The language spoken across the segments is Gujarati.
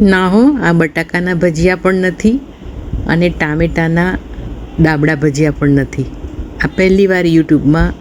ના હો, આ બટાકાના ભજીયા પણ નથી અને ટામેટાના દાબડા ભજીયા પણ નથી. આ પહેલી વાર યુટ્યુબમાં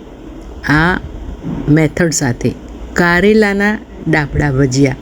આ મેથડ સાથે કારેલાના દાબડા ભજીયા.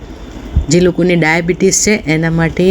જે લોકોને ડાયાબિટીસ છે, એના માટે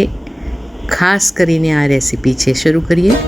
ખાસ કરીને આ રેસીપી છે. શરૂ કરીએ.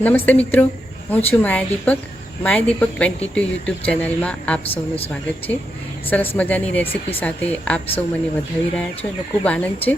નમસ્તે મિત્રો. હું છું Maya Deepak. Maya Deepak twenty two YouTube ચેનલમાં આપ સૌનું સ્વાગત છે. સરસ મજાની રેસીપી સાથે આપ સૌ મને વધાવી રહ્યા છો એનો ખૂબ આનંદ છે.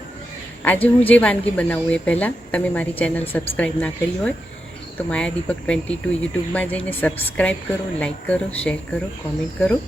આજે હું જે વાનગી બનાવું એ પહેલાં તમે મારી ચેનલ સબસ્ક્રાઈબ ના કરી હોય તો માયા દીપક ટ્વેન્ટી ટુ યુટ્યુબમાં જઈને સબસ્ક્રાઈબ કરો, લાઇક કરો, શેર કરો, કોમેન્ટ કરો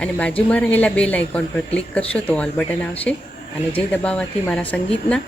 અને બાજુમાં રહેલા બે આઇકોન પર ક્લિક કરશો તો ઓલ બટન આવશે અને જે દબાવવાથી મારા સંગીતના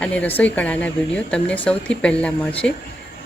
અને રસોઈ કળાના વીડિયો તમને સૌથી પહેલાં મળશે.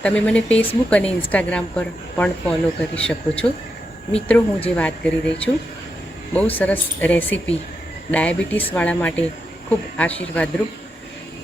તમે મને ફેસબુક અને ઇન્સ્ટાગ્રામ પર પણ ફોલો કરી શકો છો. મિત્રો, હું જે વાત કરી રહી છું, બહુ સરસ રેસીપી ડાયાબિટીસવાળા માટે ખૂબ આશીર્વાદરૂપ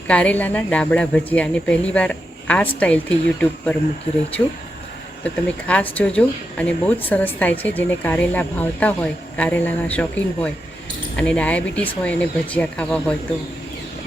કારેલાના ડાબળા ભજીયા અને પહેલીવાર આ સ્ટાઇલથી યુટ્યુબ પર મૂકી રહી છું. તો તમે ખાસ જોજો અને બહુ જ સરસ થાય છે, જેને કારેલા ભાવતા હોય, કારેલાના શોખીન હોય અને ડાયાબિટીસ હોય અને ભજીયા ખાવા હોય તો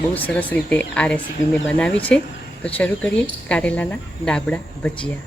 બહુ સરસ રીતે આ રેસીપી મેં બનાવી છે. તો શરૂ કરીએ કારેલાના ડાબડા ભજીયા.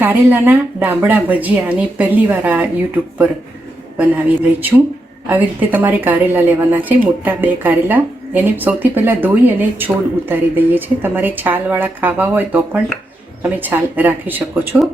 કારેલાના ડાબડા ભજીયા અને પહેલી વાર આ યુટ્યુબ પર બનાવી રહી છું. આવી રીતે તમારે કારેલા લેવાના છે, મોટા બે કારેલા. એને સૌથી પહેલાં ધોઈ અને છોલ ઉતારી દઈએ છીએ. તમારે છાલવાળા ખાવા હોય તો પણ તમે છાલ રાખી શકો છો.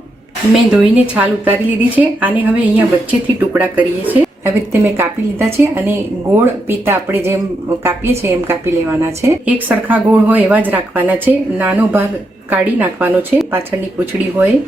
મેં ધોઈને છાલ ઉતારી લીધી છે. આને હવે અહીંયા વચ્ચેથી ટુકડા કરીએ છીએ. આવી રીતે મેં કાપી લીધા છે અને ગોળ પીતા આપણે જેમ કાપીએ છીએ એમ કાપી લેવાના છે. એક સરખા ગોળ હોય એવા જ રાખવાના છે. નાનો ભાગ કાઢી નાખવાનો છે. પાછળની પૂંછડી હોય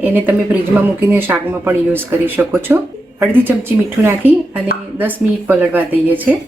એને તમે ફ્રીજમાં મૂકીને શાકમાં પણ યુઝ કરી શકો છો. અડધી ચમચી મીઠું નાખી અને દસ મિનિટ પલળવા દઈએ છે.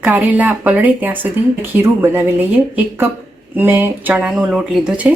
કારેલા પલળે ત્યાં સુધી ખીરું બનાવી લઈએ. એક કપ મેં ચણાનો લોટ લીધો છે.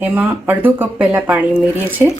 એમાં અડધો કપ પહેલાં પાણી ઉમેરીએ છીએ.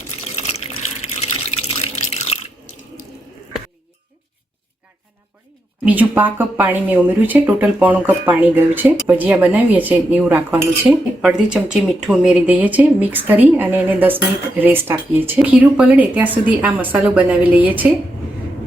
બીજું પા કપ પાણી મેં ઉમેર્યું છે. ટોટલ પોણું કપ પાણી ગયું છે. ભજીયા બનાવીએ છીએ એવું રાખવાનું છે. અડધી ચમચી મીઠું ઉમેરી દઈએ છીએ. મિક્સ કરી અને એને દસ મિનિટ રેસ્ટ આપીએ છીએ. ખીરું પલળે ત્યાં સુધી આ મસાલો બનાવી લઈએ છીએ.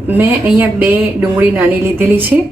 મેં અહીંયા બે ડુંગળી નાની લીધેલી છે.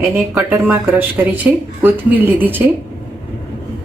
એને કટરમાં ક્રશ કરી છે. કોથમીર લીધી છે.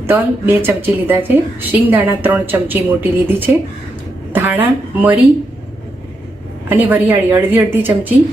તલ બે ચમચી લીધા છે. શિંગદાણા ત્રણ ચમચી મોટી લીધી છે. ધાણા, મરી અને વરિયાળી અડધી અડધી ચમચી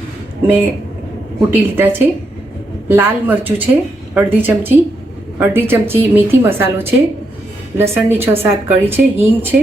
મેં કૂટી લીધા છે. લાલ મરચું છે, અડધી ચમચી અડધી ચમચી મેથી મસાલો છે, લસણની છ સાત કળી છે, હિંગ છે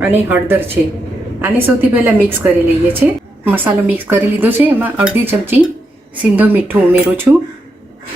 અને હળદર છે. આને સૌથી પહેલાં મિક્સ કરી લઈએ છીએ મસાલો મિક્સ કરી લીધો છે, એમાં અડધી ચમચી સિંધો મીઠું ઉમેરું છું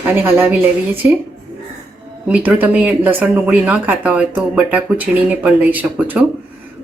અને હલાવી લેવીએ છીએ મિત્રો, તમે લસણ ડુંગળી ન ખાતા હોય તો બટાકું છીણીને પણ લઈ શકો છો.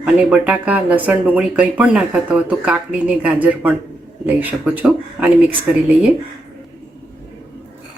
અને બટાકા, લસણ ડુંગળી કંઈ પણ ના ખાતા હોય તો કાકડીને ગાજર પણ. લઈ શકો છો. આને મિક્સ કરી લઈએ.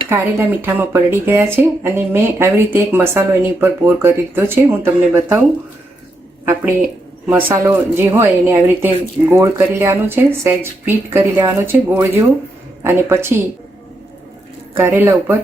કારેલા મીઠામાં પલળી ગયા છે અને મેં આવી રીતે એક મસાલો એની ઉપર પોર કરી દીધો છે. હું તમને બતાવું. આપણે મસાલો જે હોય એને આવી રીતે ગોળ કરી લેવાનો છે સહેજ પીટ કરી લેવાનો છે, ગોળ જેવો. અને પછી કારેલા ઉપર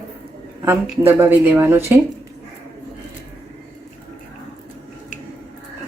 આમ દબાવી દેવાનો છે.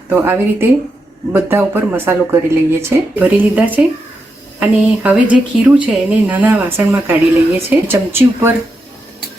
તો આવી રીતે બધા ઉપર મસાલો કરી લઈએ છીએ ભરી લીધા છે. અને હવે જે ખીરું છે એને નાના વાસણમાં કાઢી લઈએ છીએ. ચમચી ઉપર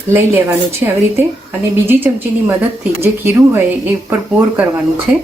લઈ લેવાનું છે આવી રીતે. અને બીજી ચમચીની મદદથી જે ખીરું હોય એ ઉપર પોર કરવાનું છે.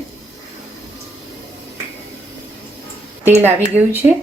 તેલ આવી ગયું છે.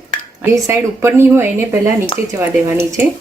જે સાઈડ ઉપરની હોય એને પહેલાં નીચે જવા દેવાની છે.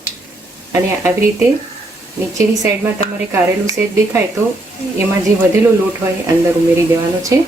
અને આવી રીતે નીચેની સાઈડમાં તમારે કારેલું સેજ દેખાય તો એમાં જે વધેલો લોટ હોય અંદર ઉમેરી દેવાનો છે.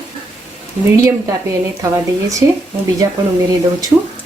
મીડિયમ તાપે એને થવા દઈએ છીએ. હું બીજા પણ ઉમેરી દઉં છું.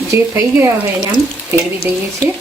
જે થઈ ગયા હોય એને આમ ફેરવી દઈએ છીએ.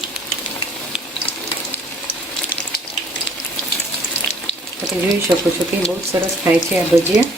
તમે જોઈ શકો છો કે બહુ સરસ થાય છે આ ભજીયા.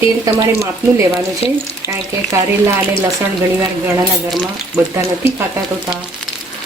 તેલ તમારે માપનું લેવાનું છે, કારણ કે કારેલા અને લસણ ઘણીવાર ઘણાના ઘરમાં બધા નથી ખાતા, તો તા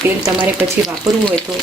તેલ તમારે પછી વાપરવું હોય તો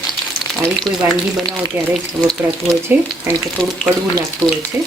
આવી કોઈ વાનગી બનાવો ત્યારે જ વપરાતું હોય છે, કારણ કે થોડું કડવું લાગતું હોય છે.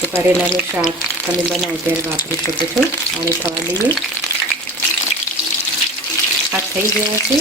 તો કરેલાનું શાક તમે બનાવો ત્યારે વાપરી શકો છો. આને થવા દઈએ. આ થઈ ગયા છે.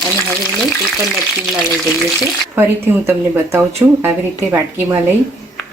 અને હવે એને પેપર નેપકિનમાં લઈ લઈએ છે ફરીથી હું તમને બતાવું છું આવી રીતે વાટકીમાં લઈ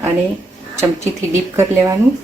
અને ચમચીથી ડીપ કરી લેવાનું.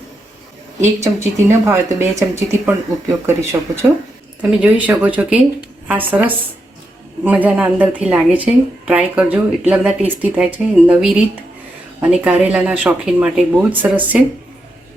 એક ચમચીથી ન ભાવે તો બે ચમચીથી પણ ઉપયોગ કરી શકો છો. તમે જોઈ શકો છો કે આ સરસ મજાના અંદરથી લાગે છે. ટ્રાય કરજો. એટલા બધા ટેસ્ટી થાય છે. નવી રીત અને કારેલાના શોખીન માટે બહુ જ સરસ છે.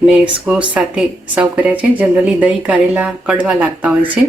મેં સોસ સાથે સર્વ કર્યા છે. જનરલી દહીં કારેલા કડવા લાગતા હોય છે.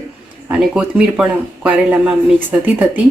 અને કોથમીર પણ કારેલામાં મિક્સ નથી થતી.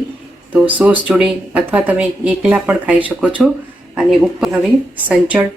તો સોસ જોડે અથવા તમે એકલા પણ ખાઈ શકો છો. અને ઉપર હવે સંચળ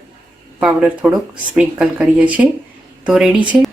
પાવડર થોડોક સ્પ્રિંકલ કરીએ છીએ. તો રેડી છે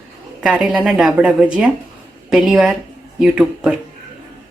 કારેલાના ડાબડા ભજીયા પહેલીવાર યુટ્યુબ પર.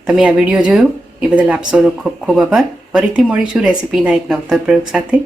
તમે આ વીડિયો જોયો? એ બદલ આપસોનો ખૂબ ખૂબ આભાર. ફરીથી મળીશું રેસીપીના એક નવતર પ્રયોગ સાથે.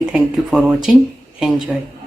Thank you for watching. Enjoy.